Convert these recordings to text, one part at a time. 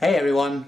Hey everyone,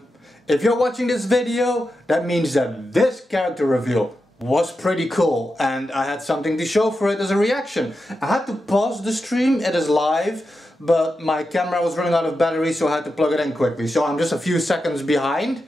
if you're watching this video, that means that this character reveal was pretty cool and I had something to show for it as a reaction. I had to pause the stream, it is live, but my camera was running out of battery so I had to plug it in quickly. So I'm just a few seconds behind.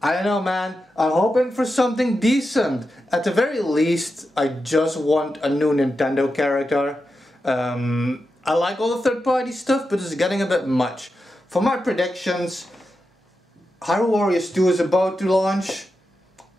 I don't know man, I'm hoping for something decent. At the very least, I just want a new Nintendo character. Um, I like all the third party stuff, but it's getting a bit much. For my predictions, Hyrule Warriors 2 is about to launch.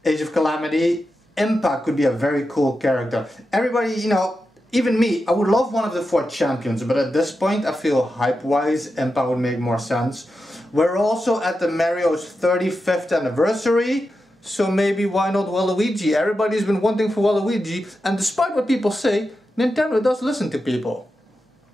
Age of Calamity. Impa could be a very cool character. Everybody, you know, even me, I would love one of the four champions, but at this point I feel hype-wise Impa would make more sense. We're also at the Mario's 35th anniversary, so maybe why not Waluigi? Everybody's been wanting for Waluigi, and despite what people say, Nintendo does listen to people.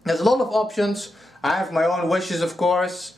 There's a lot of options. I have my own wishes, of course.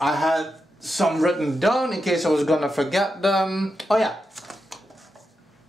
I had some written down in case I was gonna forget them. Oh yeah,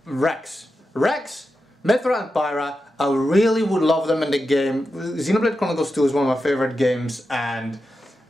Rex. Rex, Mythra and Pyra, I really would love them in the game. Xenoblade Chronicles 2 is one of my favorite games and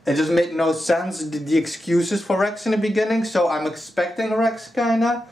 it just made no sense, the, the excuses for Rex in the beginning, so I'm expecting Rex kinda.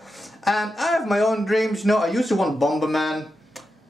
And I have my own dreams, you know, I used to want Bomberman.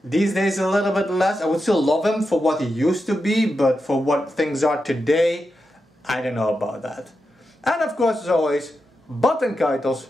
These days a little bit less. I would still love him for what he used to be, but for what things are today, I don't know about that. And of course, as always, Baten Kaitos.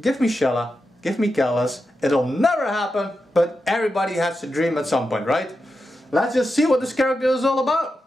Give me Xelha, give me Kalas. It'll never happen, but everybody has to dream at some point, right? Let's just see what this character is all about.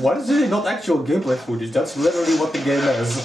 Why is it not actual gameplay footage? That's literally what the game is.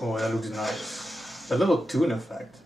Oh, that looks nice. A little tune effect.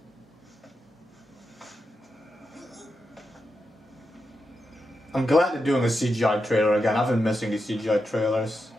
I'm glad they're doing a CGI trailer again. I've been missing these CGI trailers.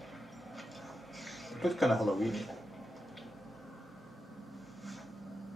It looks kind of Halloweeny.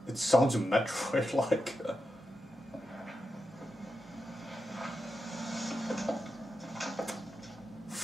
It sounds a Metroid-like.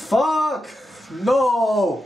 Fuck! No!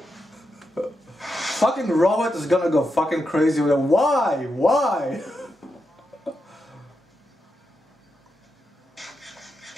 fucking Robert is gonna go fucking crazy with it. Why? Why?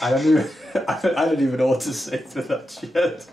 I don't even I don't even know what to say to that shit.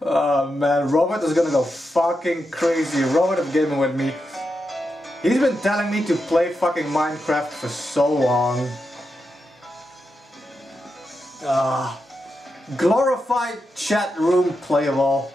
oh man, Robert is gonna go fucking crazy. Robert of gaming with me. He's been telling me to play fucking Minecraft for so long. Ah. Glorified chat room play of all.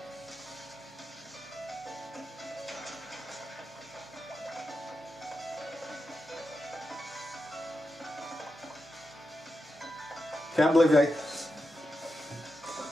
Can't believe that.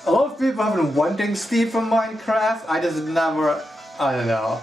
A lot of people have been wanting Steve from Minecraft. I just never. I don't know.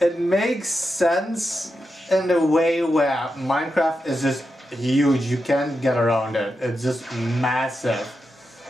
It makes sense in a way where Minecraft is just huge. You can't get around it. It's just massive.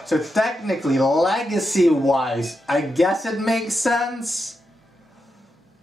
So technically, legacy-wise, I guess it makes sense.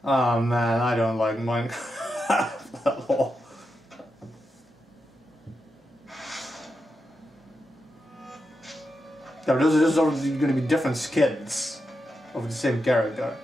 Oh man, I don't like Minecraft at all. No, those are just going to be different skins of the same character.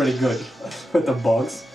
Pretty good with the bugs.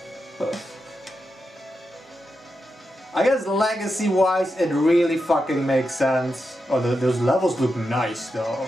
I guess legacy-wise, it really fucking makes sense. Oh, the, those levels look nice, though.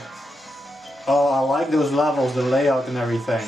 Oh, I like those levels, the layout and everything.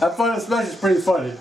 that Final Smash is pretty funny.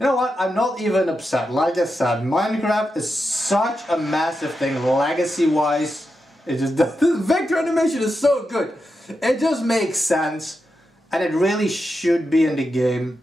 You know what? I'm not even upset. Like I said, Minecraft is such a massive thing, legacy-wise. It just the vector animation is so good. It just makes sense, and it really should be in the game.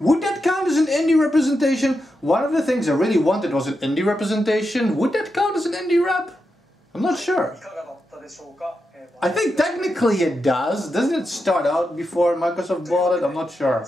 Would that count as an indie representation? One of the things I really wanted was an indie representation. Would that count as an indie rep? I'm not sure. I think technically it does. Doesn't it start out before Microsoft bought it? I'm not sure.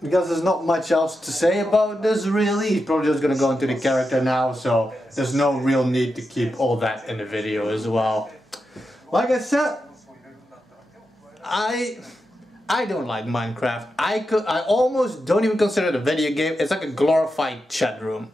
Because there's not much else to say about this really. He's probably just gonna go into the character now, so there's no real need to keep all that in the video as well. Like I said, I I don't like Minecraft. I could I almost don't even consider it a video game. It's like a glorified chat room.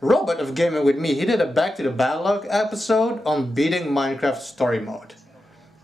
Robert of Gaming With Me, he did a Back to the Bad episode on beating Minecraft story mode.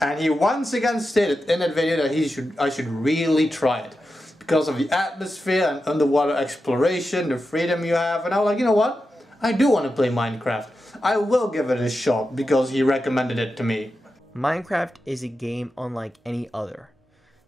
And he once again stated in that video that he should I should really try it. Because of the atmosphere and underwater exploration, the freedom you have, and I was like, you know what? I do want to play Minecraft. I will give it a shot because he recommended it to me. Minecraft is a game unlike any other.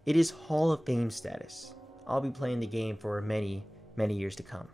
It is Hall of Fame status. I'll be playing the game for many, many years to come.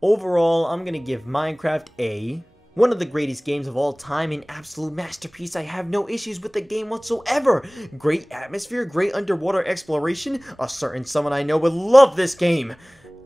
Overall, I'm gonna give Minecraft a one of the greatest games of all time, an absolute masterpiece. I have no issues with the game whatsoever. Great atmosphere, great underwater exploration. A certain someone I know would love this game.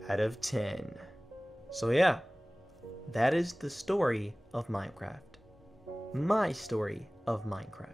Out of 10. So yeah, that is the story of Minecraft. My story of Minecraft.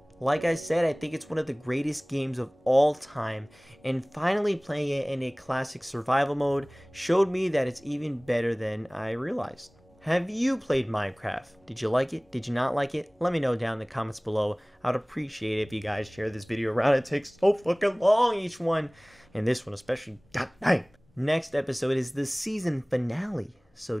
Like I said, I think it's one of the greatest games of all time, and finally playing it in a classic survival mode showed me that it's even better than I realized. Have you played Minecraft? Did you like it? Did you not like it? Let me know down in the comments below. I'd appreciate it if you guys share this video around. It takes so fucking long each one, and this one especially. God dang! Next episode is the season finale, so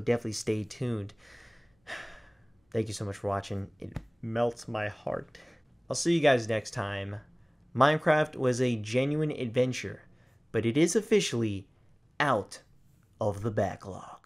definitely stay tuned. Thank you so much for watching. It melts my heart. I'll see you guys next time. Minecraft was a genuine adventure, but it is officially out of the backlog.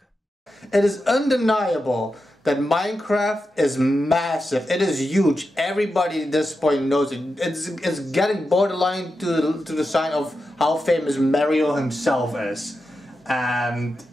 It is undeniable that Minecraft is massive. It is huge. Everybody at this point knows it. It's, it's getting borderline to, to the sign of how famous Mario himself is. And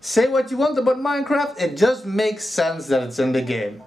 say what you want about Minecraft, it just makes sense that it's in the game.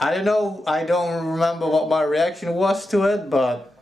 I don't know, I don't remember what my reaction was to it, but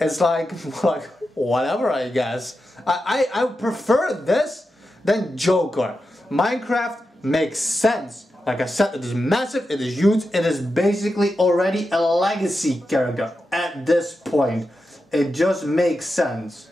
it's like, like whatever I guess. I, I, I prefer this than Joker. Minecraft makes sense. Like I said, it is massive, it is huge, it is basically already a legacy character at this point. It just makes sense.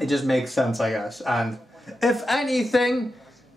It just makes sense, I guess. And if anything,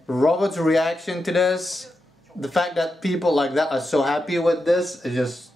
Robert's reaction to this the fact that people like that are so happy with this is just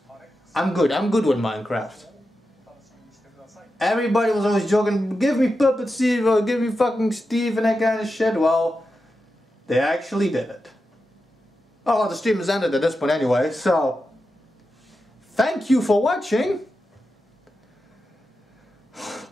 I'm good. I'm good with Minecraft. Everybody was always joking, give me Puppet Steve or give me fucking Steve and that kind of shit. Well, they actually did it. Oh, well, the stream has ended at this point anyway, so thank you for watching.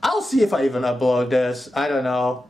I'll see if I even upload this. I don't know.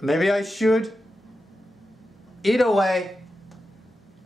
Maybe I should. Either way,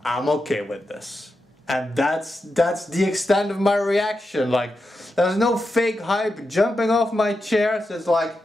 I'm okay with this. And that's that's the extent of my reaction. Like there's no fake hype jumping off my chair. So it's like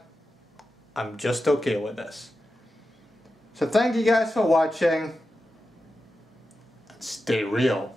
I'm just okay with this. So thank you guys for watching. Stay real.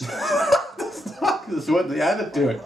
That's what the attitude.